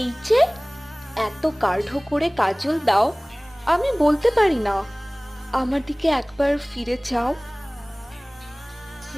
এই যে, এত গাঢ় করে কাজল দাও, আমি বলতে পারি না। আমার দিকে একবার ফিরে চাও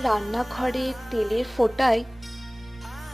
রান্নাঘরে তেলের ফোঁটায়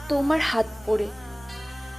তোমার হাত পড়ে,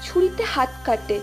ছুরিতে হাত কাটে।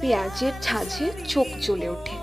পেঁয়াজের ঝাঁঝে চোখ জ্বলে ওঠে।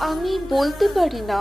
আমি বলতে পারি না,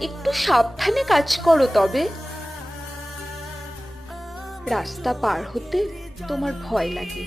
একটু সাবধানে কাজ করো তবে। রাস্তা পার হতে তোমার ভয় লাগে।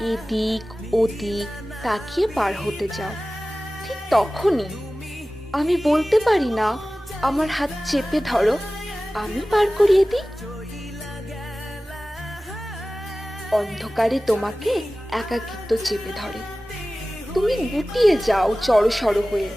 এদিক ওদিক তাকিয়ে পার হতে যাও ঠিক তখনই। আমি বলতে পারি না, আমার হাত চেপে ধরো। আমি পার করিয়ে দিই। অন্ধকারে তোমাকে একাকিত্ব চেপে ধরে। তুমি গুটিয়ে যাও জড়সড় হয়ে।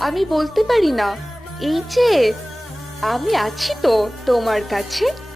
আমি বলতে পারি না, এই যে আমি আছি তো তোমার কাছে।